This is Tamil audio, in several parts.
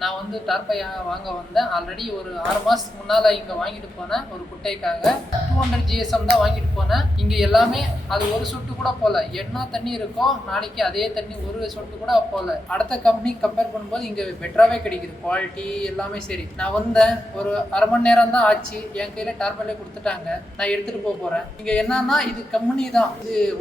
நான் வந்து டார்பை வாங்க வந்தேன். ஆல்ரெடி ஒரு ஆறு மாதத்துக்கு முன்னால் இங்கே வாங்கிட்டு போனேன் ஒரு குட்டைக்காக. டூ ஹண்ட்ரட் ஜிஎஸ்எம் தான் வாங்கிட்டு போனேன். இங்கே எல்லாமே அது ஒரு சொட்டு கூட போகல என்ன தண்ணி இருக்கோ நாளைக்கு அதே தண்ணி ஒரு சொட்டு கூட போகல அடுத்த கம்பெனி கம்பேர் பண்ணும்போது இங்கே பெட்டராகவே கிடைக்குது. குவாலிட்டி எல்லாமே சரி. நான் வந்தேன் ஒரு அரை மணி நேரம் தான் ஆச்சு. என் கையில் டார்பைலே கொடுத்துட்டாங்க. நான் எடுத்துகிட்டு போக போகிறேன் இங்கே என்னன்னா இது கம்பெனி தான். இது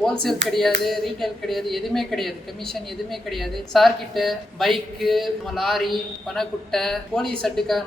ஹோல்சேல் கிடையாது ரீட்டைல் கிடையாது எதுவுமே கிடையாது. கமிஷன் எதுவுமே கிடையாது. சார்கிட்ட பைக்கு லாரி பனக்குட்டை கோழி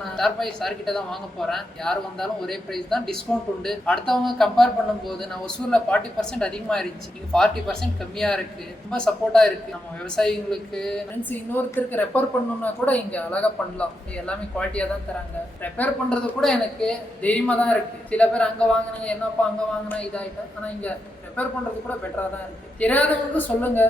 நான் டார்பாய் சார் கிட்ட தான் வாங்க போறேன். யார் வந்தாலும் ஒரே பிரைஸ் தான் டிஸ்கவுண்ட் உண்டு. அடுத்தவங்க கம்பேர் பண்ணும்போது நான் ஒசூரில் ஃபார்ட்டி பர்சன்ட் அதிகமாக இருந்துச்சு இங்க ஃபார்ட்டி பர்சன்ட் கம்மியாக இருக்கு. ரொம்ப சப்போர்ட்டாக இருக்கு. நம்ம விவசாயிங்களுக்கு ஃப்ரெண்ட்ஸ் இன்னொருத்தருக்கு ரெப்பேர் பண்ணணும்னா கூட இங்கே அழகாக பண்ணலாம். இது எல்லாமே குவாலிட்டியாக தான் தராங்க. ரெப்பேர் பண்ணுறது கூட எனக்கு தைரியமாக தான் இருக்கு. சில பேர் அங்கே வாங்கினாங்க என்னப்பா அங்கே வாங்கினா இதாகிட்டா ஆனால் இங்கே ரெப்பேர் பண்ணுறது கூட பெட்டராக தான் இருக்கு. தெரியாதவங்களுக்கு சொல்லுங்க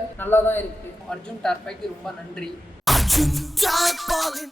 நல்லா தான் இருக்கு. அர்ஜுன் டார்பாய்க்கு ரொம்ப நன்றி.